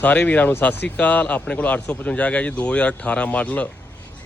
ਸਾਰੇ ਵੀਰਾਂ ਨੂੰ ਸਤਿ ਸ੍ਰੀ ਅਕਾਲ। ਆਪਣੇ ਕੋਲ 855 ਗਿਆ ਜੀ 2018 model,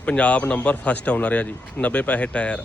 Punjab number first owner ਹੈ ਜੀ 90 ਪੈਸੇ ਟਾਇਰ।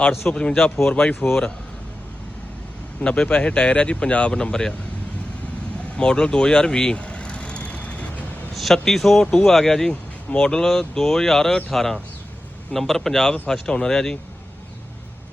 855 4x4 90 ਪੈਸੇ ਟਾਇਰ ਆ ਜੀ, ਪੰਜਾਬ ਨੰਬਰ ਆ। ਮਾਡਲ 2020 3602 ਆ ਗਿਆ ਜੀ, model 2018 number Punjab first owner ਹੈ ਜੀ।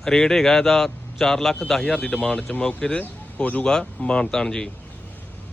ਰੇਟ ਹੈਗਾ ਇਹਦਾ 4 ਲੱਖ 10 ਹਜ਼ਾਰ ਦੀ ਡਿਮਾਂਡ ਚ, ਮੌਕੇ ਤੇ ਹੋ ਜਾਊਗਾ ਮਾਨਤਾਨ ਜੀ।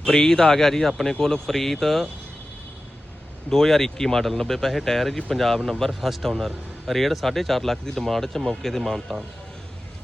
ਫਰੀਦ ਆ ਗਿਆ ਜੀ ਆਪਣੇ ਕੋਲ ਫਰੀਦ 2021 ਮਾਡਲ 90 ਪੈਸੇ ਟਾਇਰ ਜੀ, Punjab number first owner rate 4.5 lakh ਦੀ ਡਿਮਾਂਡ ਚ ਮੌਕੇ ਤੇ ਮਾਨਤਾ।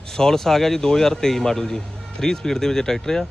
ਸੋਲਸ ਆ ਗਿਆ ਜੀ 2023 ਮਾਡਲ ਜੀ। 3 ਸਪੀਡ ਦੇ ਵਿੱਚ ਟਰੈਕਟਰ ਆ।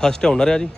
ਫਸਟ ਓਨਰ ਆ ਜੀ।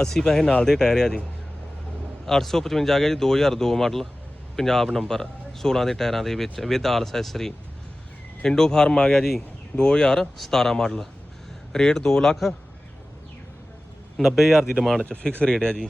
80 ਪੈਸੇ ਨਾਲ ਦੇ ਟਾਇਰ ਆ ਜੀ। 855 ਆ ਗਿਆ ਜੀ 2002 ਮਾਡਲ, ਪੰਜਾਬ ਨੰਬਰ 16 ਦੇ ਟਾਇਰਾਂ ਦੇ ਵਿੱਚ with all accessory Indo Farm ਆ ਗਿਆ ਜੀ 2017 ਮਾਡਲ। ਰੇਟ 2 ਲੱਖ 90000 ਦੀ ਡਿਮਾਂਡ ਚ ਫਿਕਸ ਰੇਟ ਹੈ ਜੀ।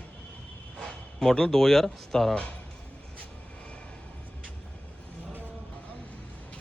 ਮਾਡਲ 2017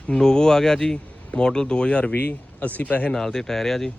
ਨੋਵੋ ਆ ਗਿਆ ਜੀ ਮਾਡਲ 2020 80 ਪੈਸੇ ਨਾਲ ਦੇ ਟਾਇਰ ਆ ਜੀ।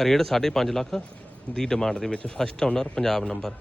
ਰੇਟ 5.5 ਲੱਖ ਦੀ ਡਿਮਾਂਡ ਦੇ ਵਿੱਚ first owner Punjab number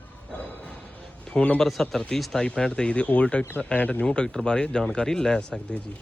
phone number 7030276523 ਦੇ old tractor and new tractor ਬਾਰੇ ਜਾਣਕਾਰੀ ਲੈ ਸਕਦੇ ਜੀ।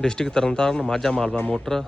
District Tarn Taran, Majha Malwa motor.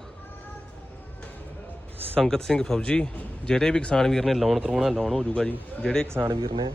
ਸੰਗਤ ਸਿੰਘ ਫੌਜੀ, ਜਿਹੜੇ ਵੀ ਕਿਸਾਨ ਵੀਰ ਨੇ ਲੋਨ ਕਰਵਾਉਣਾ ਲੋਨ ਹੋ ਜਾਊਗਾ ਜੀ। ਜਿਹੜੇ ਕਿਸਾਨ ਵੀਰ ਨੇ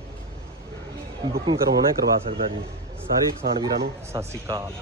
ਬੁਕਿੰਗ ਕਰਵਾਉਣਾ ਹੈ ਕਰਵਾ ਸਕਦਾ ਜੀ। ਸਾਰੇ ਕਿਸਾਨ ਵੀਰਾਂ ਨੂੰ ਸਤਿ ਸ੍ਰੀ ਅਕਾਲ।